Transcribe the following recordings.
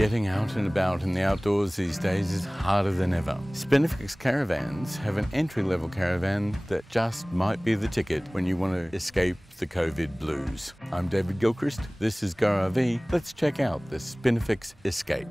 Getting out and about in the outdoors these days is harder than ever. Spinifex Caravans have an entry-level caravan that just might be the ticket when you want to escape the COVID blues. I'm David Gilchrist, this is GoRV. Let's check out the Spinifex Xscape.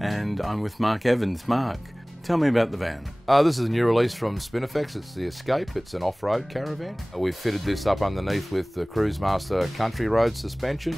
And I'm with Mark Evans. Mark, Tell me about the van. Uh, this is a new release from Spinifex. It's the Xscape. It's an off-road caravan. Uh, we've fitted this up underneath with the Cruisemaster Country Road suspension.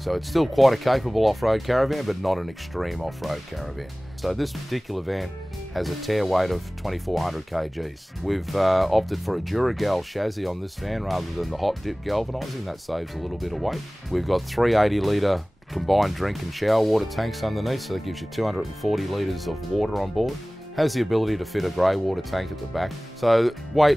So it's still quite a capable off-road caravan, but not an extreme off-road caravan. So this particular van has a tare weight of 2,400 kgs. We've uh, opted for a Duragal chassis on this van rather than the hot dip galvanising. That saves a little bit of weight. We've got 380 litre combined drink and shower water tanks underneath, so that gives you 240 litres of water on board has the ability to fit a grey water tank at the back. So weight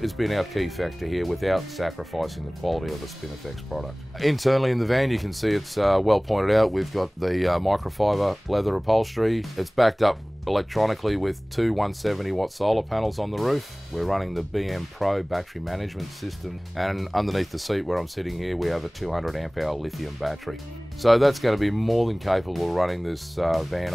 has been our key factor here without sacrificing the quality of the Spinifex product. Internally in the van you can see it's uh, well pointed out. We've got the uh, microfiber leather upholstery. It's backed up electronically with two 170 watt solar panels on the roof. We're running the BMPRO battery management system and underneath the seat where I'm sitting here we have a 200 amp hour lithium battery. So that's going to be more than capable of running this uh, van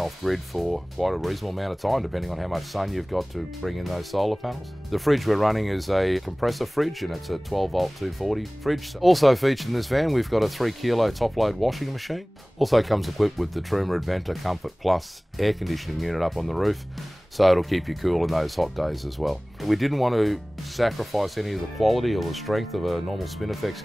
off grid for quite a reasonable amount of time depending on how much sun you've got to bring in those solar panels. The fridge we're running is a compressor fridge and it's a 12 volt 240 fridge. Also featured in this van we've got a 3 kilo top load washing machine. Also comes equipped with the Truma Aventa Comfort Plus air conditioning unit up on the roof so it'll keep you cool in those hot days as well. We didn't want to sacrifice any of the quality or the strength of a normal Spinifex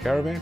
caravan.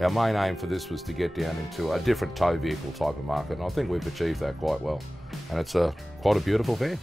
Our main aim for this was to get down into a different tow vehicle type of market and I think we've achieved that quite well. And it's a quite a beautiful van.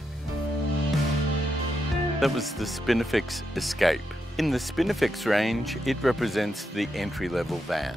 That was the Spinifex Xscape. In the Spinifex range, it represents the entry-level van.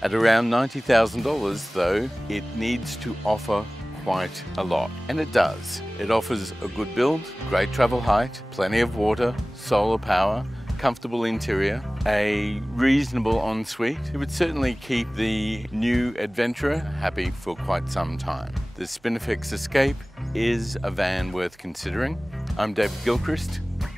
At around $90,000 though, it needs to offer quite a lot, and it does. It offers a good build, great travel height, plenty of water, solar power, comfortable interior, a reasonable ensuite. It would certainly keep the new adventurer happy for quite some time. The Spinifex Xscape is a van worth considering. I'm David Gilchrist.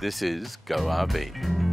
This is Go RV.